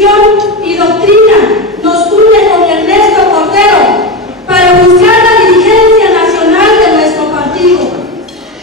Y Doctrina nos une con Ernesto Cordero para buscar la dirigencia nacional de nuestro partido.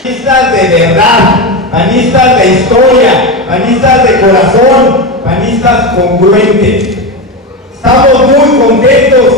Panistas de verdad, panistas de historia, panistas de corazón, panistas congruentes. Estamos muy contentos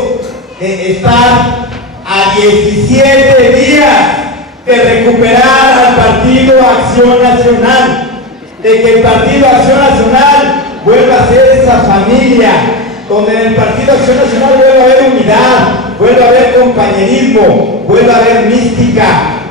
de estar a 17 días de recuperar al Partido Acción Nacional, de que el Partido Acción Nacional donde en el Partido Acción Nacional vuelva a haber unidad, vuelva a haber compañerismo, vuelva a haber mística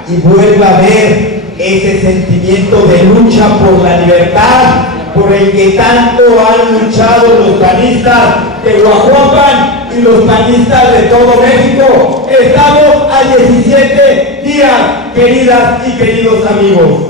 y vuelva a haber ese sentimiento de lucha por la libertad, por el que tanto han luchado los panistas de Guajuapan y los panistas de todo México. Estamos a 17 días, queridas y queridos amigos.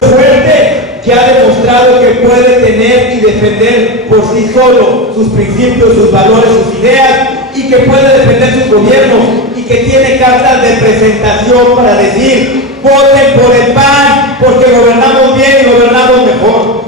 Fuerte que ha demostrado que puede tener y defender por sí solo sus principios, sus valores, sus ideas y que puede defender sus gobiernos y que tiene cartas de presentación para decir voten por el PAN porque gobernamos bien y gobernamos mejor.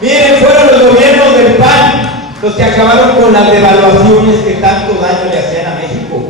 Miren, fueron los gobiernos del PAN los que acabaron con las devaluaciones que tanto daño le hacían a México.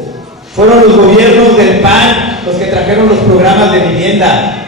Fueron los gobiernos del PAN los que trajeron los programas de vivienda.